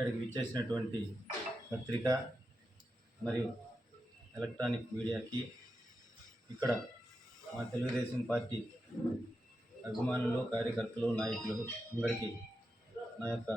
ఇక్కడికి విచ్చేసినటువంటి పత్రిక మరియు ఎలక్ట్రానిక్ మీడియాకి ఇక్కడ మా తెలుగుదేశం పార్టీ అభిమానులు కార్యకర్తలు నాయకులు అందరికీ నా యొక్క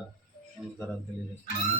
నమస్కారాలు తెలియజేస్తున్నాను.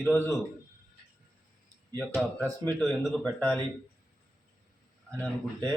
ఈరోజు ఈ యొక్క ప్రెస్ మీట్ ఎందుకు పెట్టాలి అని అనుకుంటే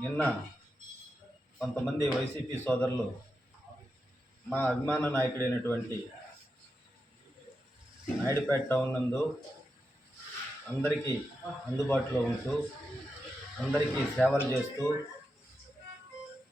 నిన్న కొంతమంది వైసీపీ సోదరులు మా అభిమాన నాయకుడైనటువంటి నాయుడుపేట టౌన్ నందు అందరికీ అందుబాటులో ఉంటూ అందరికీ సేవలు చేస్తూ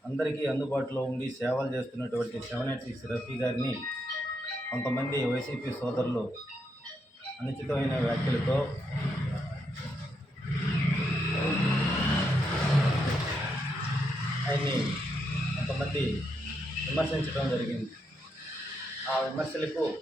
అందరికీ అందుబాటులో ఉండి సేవలు చేస్తున్నటువంటి సెవెన్ ఎయిట్ సిక్స్ రఫీ గారిని కొంతమంది వైసీపీ సోదరులు అనుచితమైన వ్యాఖ్యలతో ఆయన్ని కొంతమంది విమర్శించడం జరిగింది. ఆ విమర్శలకు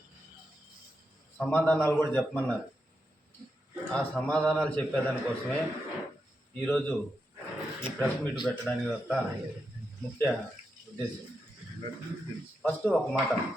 సమాధానాలు కూడా చెప్పమన్నారు. ఆ సమాధానాలు చెప్పేదానికోసమే ఈరోజు ఈ ప్రెస్ మీట్ పెట్టడానికి యొక్క ముఖ్య ఉద్దేశం. ఫస్ట్ ఒక మాట.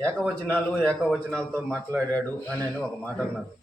ఏకవచనాలు ఏకవచనాలతో మాట్లాడాడు అని అని ఒక మాట అన్నారు.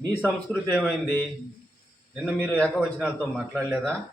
మీ సంస్కృతి ఏమైంది? నిన్న మీరు ఏకవచనాలతో మాట్లాడలేదా?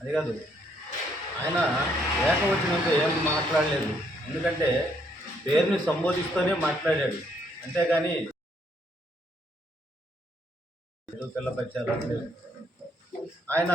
అది కాదు. ఆయన ఏకవచనంతో ఏం మాట్లాడలేదు. ఎందుకంటే పేరుని సంబోధిస్తూనే మాట్లాడాడు. అంతేగాని ఏదో ఆయన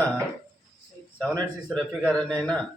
సెవెన్ ఎయిట్ సిక్స్ రఫీ గారు అని ఆయన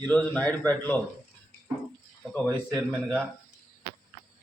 ఈరోజు నాయుడుపేటలో ఒక వైస్ చైర్మన్గా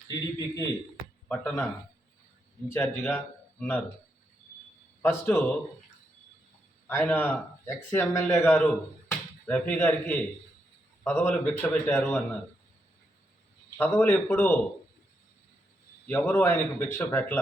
టీడీపీకి పట్టణ ఇన్ఛార్జిగా ఉన్నారు. ఫస్ట్ ఆయన ఎక్స్ ఎమ్మెల్యే గారు రఫీ గారికి పదవులు భిక్ష పెట్టారు అన్నారు. పదవులు ఎప్పుడు ఎవరు ఆయనకు భిక్ష పెట్టల?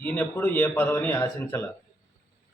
ఈయనెప్పుడు ఏ పదవిని ఆశించల?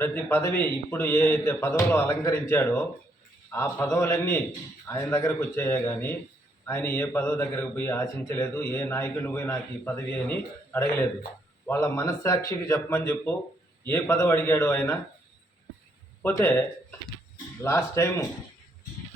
ప్రతి పదవి ఇప్పుడు ఏ అయితే పదవులు అలంకరించాడో ఆ పదవులన్నీ ఆయన దగ్గరకు వచ్చాయే కానీ ఆయన ఏ పదవి దగ్గరకు పోయి ఆశించలేదు ఏ నాయకుడిని పోయి నాకు ఈ పదవి అని అడగలేదు. వాళ్ళ మనస్సాక్షికి చెప్పమని చెప్పు ఏ పదవి అడిగాడు ఆయన? పోతే last time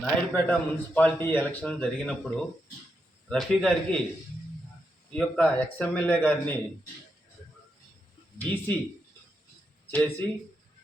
Naidupeta municipality election జరిగినప్పుడు రఫీ గారికి ఈ యొక్క ఎక్స్ఎమ్మెల్యే గారిని బీసీ చేసి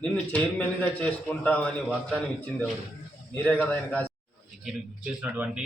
నిన్ను చైర్మన్గా చేసుకుంటామని వాగ్దానం ఇచ్చింది ఎవరు? మీరే కదా ఆయన కాసి ఇక్కడ చేసినటువంటి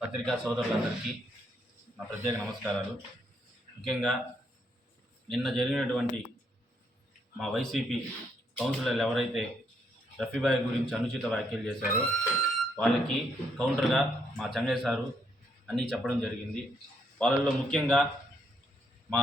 పత్రికా సోదరులందరికీ నా ప్రత్యేక నమస్కారాలు. ముఖ్యంగా నిన్న జరిగినటువంటి మా వైసీపీ కౌన్సిలర్లు ఎవరైతే రఫీబాయ్ గురించి అనుచిత వ్యాఖ్యలు చేశారో వాళ్ళకి కౌంటర్గా మా చంగయ్య సారు అన్నీ చెప్పడం జరిగింది. వాళ్ళల్లో ముఖ్యంగా మా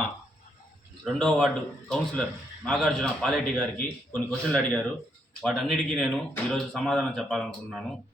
రెండవ వార్డు కౌన్సిలర్ నాగార్జున పాలేటి గారికి కొన్ని క్వశ్చన్లు అడిగారు. వాటన్నిటికీ నేను ఈరోజు సమాధానం చెప్పాలనుకుంటున్నాను.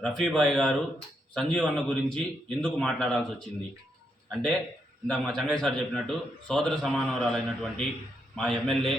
రఫీబాయ్ గారు సంజీవ్ అన్న గురించి ఎందుకు మాట్లాడాల్సి వచ్చింది? అంటే ఇందాక మా చంగయ్య సార్ చెప్పినట్టు సోదర సమానవరాలైనటువంటి మా ఎమ్మెల్యే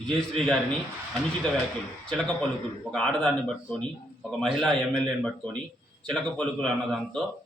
విజయశ్రీ గారిని అనుచిత వ్యాఖ్యలు చిలక పలుకులు ఒక ఆడదాన్ని పట్టుకొని ఒక మహిళా ఎమ్మెల్యేని పట్టుకొని చిలక పలుకులు అన్నదాంతో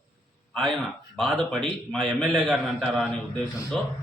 ఆయన బాధపడి మా ఎమ్మెల్యే గారిని అంటారా అనే ఉద్దేశంతో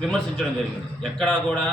విమర్శించడం జరిగింది. ఎక్కడా కూడా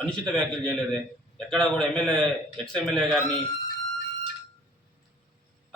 అనుచిత వ్యాఖ్యలు చేయలేదే. ఎక్కడా కూడా ఎమ్మెల్యే ఎక్స్ ఎమ్మెల్యే గారిని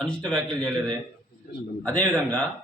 అనుచిత వ్యాఖ్యలు చేయలేదే. అదేవిధంగా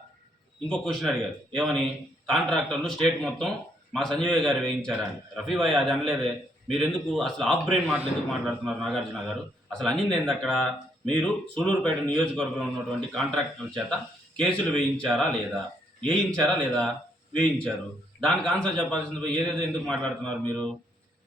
ఇంకో క్వశ్చన్ అడిగారు. ఏమని? కాంట్రాక్టర్లు స్టేట్ మొత్తం మా సంజయ్ గారు వేయించారా అని. రఫీబాయ్ అది అనలేదే. మీరు ఎందుకు అసలు ఆఫ్ బ్రెయిన్ మాటలు ఎందుకు మాట్లాడుతున్నారు నాగార్జున గారు? అసలు అనింది ఏంది అక్కడ? మీరు సూలూరుపేట నియోజకవర్గంలో ఉన్నటువంటి కాంట్రాక్టర్ల చేత కేసులు వేయించారా లేదా? వేయించారా లేదా? వేయించారు. దానికి ఆన్సర్ చెప్పాల్సింది ఏదైతే ఏదేదో ఎందుకు మాట్లాడుతున్నారు మీరు?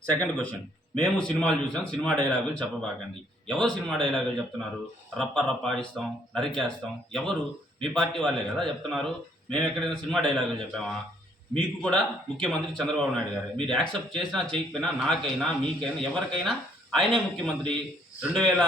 సెకండ్ క్వశ్చన్ మేము సినిమాలు చూసాం సినిమా డైలాగులు చెప్పబాకండి. ఎవరు సినిమా డైలాగులు చెప్తున్నారు? రప్ప రప్ప ఆడిస్తాం నరికేస్తాం. ఎవరు? మీ పార్టీ వాళ్ళే కదా చెప్తున్నారు. మేము ఎక్కడైనా సినిమా డైలాగులు చెప్పామా? మీకు కూడా ముఖ్యమంత్రి చంద్రబాబు నాయుడు గారు. మీరు యాక్సెప్ట్ చేసినా చేయకపోయినా నాకైనా మీకైనా ఎవరికైనా ఆయనే ముఖ్యమంత్రి. రెండు వేల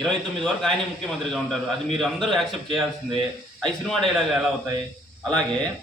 ఇరవై తొమ్మిది వరకు ఆయనే ముఖ్యమంత్రిగా ఉంటారు. అది మీరు అందరూ యాక్సెప్ట్ చేయాల్సిందే. అవి సినిమా డైలాగులు ఎలా అవుతాయి? అలాగే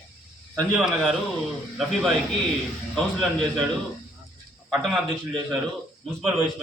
సంజీవ్ అన్న గారు రఫీబాయికి కౌన్సిలర్ చేశాడు పట్టణ అధ్యక్షులు చేశారు municipal vice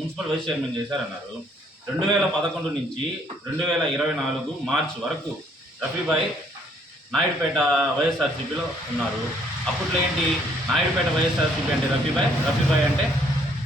municipal vice chairman చేశారన్నారు. రెండు వేల పదకొండు నుంచి రెండు వేల ఇరవై నాలుగు మార్చి వరకు రఫీబాయ్ నాయుడుపేట వైఎస్ఆర్సీపీలో ఉన్నారు. అప్పట్లో ఏంటి? నాయుడుపేట వైఎస్ఆర్సీపీ అంటే రఫీబాయ్ రఫీబాయ్ అంటే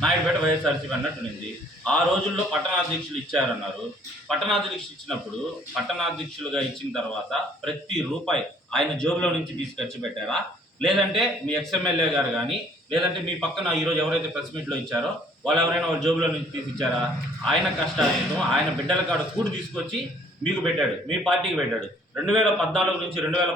నాయుడుపేట వైఎస్ఆర్సీపీ అన్నట్టునింది ఆ రోజుల్లో పట్టణాధ్యక్షులు ఇచ్చారన్నారు. పట్టణాధ్యక్షులు ఇచ్చినప్పుడు పట్టణాధ్యక్షులుగా ఇచ్చిన తర్వాత ప్రతి రూపాయి ఆయన జోబులో నుంచి తీసుకొచ్చి పెట్టారా? లేదంటే మీ ఎక్స్ఎమ్మెల్యే గారు కానీ లేదంటే మీ పక్కన ఈరోజు ఎవరైతే ప్రెస్ మీట్లో ఇచ్చారో వాళ్ళు ఎవరైనా వాళ్ళ జోబులో నుంచి తీసి ఇచ్చారా ఆయన కష్టాలు ఆయన బిడ్డల కాడ కూడి తీసుకొచ్చి మీకు పెట్టాడు మీ పార్టీకి పెట్టాడు. రెండు వేల పద్నాలుగు నుంచి రెండు వేల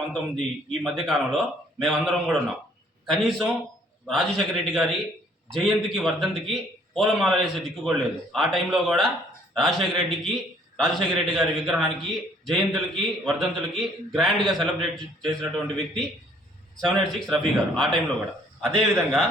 పంతొమ్మిది ఈ మధ్య కాలంలో మేమందరం కూడా ఉన్నాం. కనీసం రాజశేఖర రెడ్డి గారి జయంతికి వర్ధంతికి పూలమాల వేసే దిక్కు కూడా లేదు. ఆ టైంలో కూడా రాజశేఖర రెడ్డికి రాజశేఖర రెడ్డి గారి విగ్రహానికి జయంతులకి వర్ధంతులకి గ్రాండ్గా సెలబ్రేట్ చేసినటువంటి వ్యక్తి సెవెన్ ఎయిట్ సిక్స్ రఫీ గారు ఆ టైంలో కూడా. అదేవిధంగా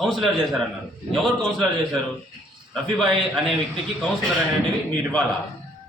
కౌన్సిలర్ చేశారన్నారు. ఎవరు కౌన్సిలర్ చేశారు? రఫీబాయి అనే వ్యక్తికి కౌన్సిలర్ అనేటివి మీరు ఇవ్వాలా?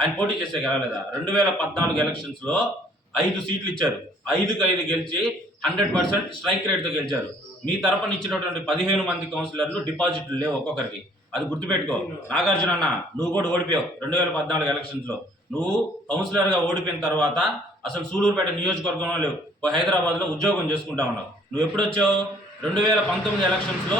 ఆయన పోటీ చేసే గెలవలేదా? రెండు వేల పద్నాలుగు ఎలక్షన్స్లో ఐదు సీట్లు ఇచ్చారు. ఐదుకి ఐదు గెలిచి హండ్రెడ్ పర్సెంట్ స్ట్రైక్ రేట్తో గెలిచారు. మీ తరపున ఇచ్చినటువంటి పదిహేను మంది కౌన్సిలర్లు డిపాజిట్లు లేవు ఒక్కొక్కరికి. అది గుర్తుపెట్టుకో. నాగార్జున అన్న నువ్వు కూడా ఓడిపోయావు రెండు వేల పద్నాలుగు ఎలక్షన్స్లో నువ్వు కౌన్సిలర్గా ఓడిపోయిన తర్వాత అసలు సూలూరుపేట నియోజకవర్గంలో లేవు. హైదరాబాద్లో ఉద్యోగం చేసుకుంటా ఉన్నావు. నువ్వు ఎప్పుడు వచ్చావు? రెండు వేల పంతొమ్మిది ఎలక్షన్స్లో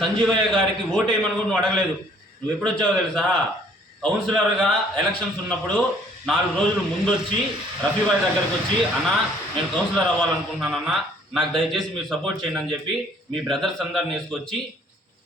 సంజీవయ్య గారికి ఓటేయమని కూడా నువ్వు అడగలేదు. నువ్వు ఎప్పుడు వచ్చావో తెలుసా? కౌన్సిలర్గా ఎలక్షన్స్ ఉన్నప్పుడు నాలుగు రోజులు ముందు వచ్చి రఫీబాయ్ దగ్గరకు వచ్చి అన్నా నేను కౌన్సిలర్ అవ్వాలనుకుంటున్నానన్న నాకు దయచేసి మీరు సపోర్ట్ చేయండి అని చెప్పి మీ బ్రదర్స్ అందరిని వేసుకొచ్చి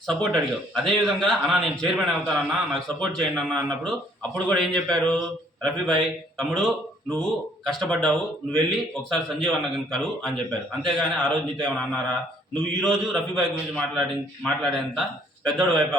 సపోర్ట్ అడిగావు. అదేవిధంగా అన్నా నేను చైర్మన్ అవుతానన్నా నాకు సపోర్ట్ చేయండి అన్న అన్నప్పుడు అప్పుడు కూడా ఏం చెప్పారు? రఫీబాయ్ తమ్ముడు నువ్వు కష్టపడ్డావు నువ్వు వెళ్ళి ఒకసారి సంజీవ్ అన్న కలు అని చెప్పారు. అంతేగాని ఆ రోజు నీతో ఏమైనా అన్నారా? నువ్వు ఈ రోజు రఫీబాయ్ గురించి మాట్లాడి మాట్లాడేంత? పెద్దోడు వైపు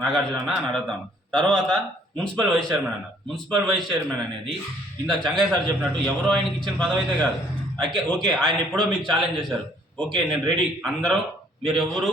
నాగార్జున అన్న అని అడుగుతాను. తర్వాత మున్సిపల్ వైస్ చైర్మన్ అన్నారు. మున్సిపల్ వైస్ చైర్మన్ అనేది ఇందాక చంగయ్య సార్ చెప్పినట్టు ఎవరో ఆయనకి ఇచ్చిన పదవి అయితే కాదు. ఓకే ఓకే ఆయన ఎప్పుడో మీకు ఛాలెంజ్ చేశారు. ఓకే నేను రెడీ అందరం మీరు ఎవరు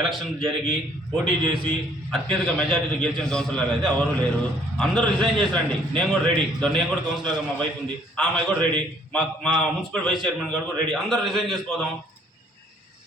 ఎలక్షన్ జరిగి పోటీ చేసి అత్యధిక మెజారిటీతో గెలిచిన కౌన్సిలర్ అయితే ఎవరు లేరు. అందరూ రిజైన్ చేశారండి నేను కూడా రెడీ నేను కూడా కౌన్సిలర్గా మా వైఫ్ ఉంది. ఆ అమ్మాయి కూడా రెడీ మా మా మున్సిపల్ వైస్ చైర్మన్ గారు కూడా రెడీ అందరూ రిజైన్ చేసిపోదాం.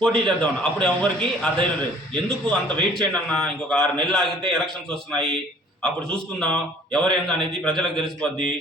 పోటీ చేద్దాం అన్న. అప్పుడు ఎవరికి ఆ ధైర్యం లేదు. ఎందుకు అంత వెయిట్ చేయండి అన్న? ఇంకొక ఆరు నెలలు ఆగితే ఎలక్షన్స్ వస్తున్నాయి. అప్పుడు చూసుకుందాం ఎవరేందనేది ప్రజలకు తెలిసిపోద్ది.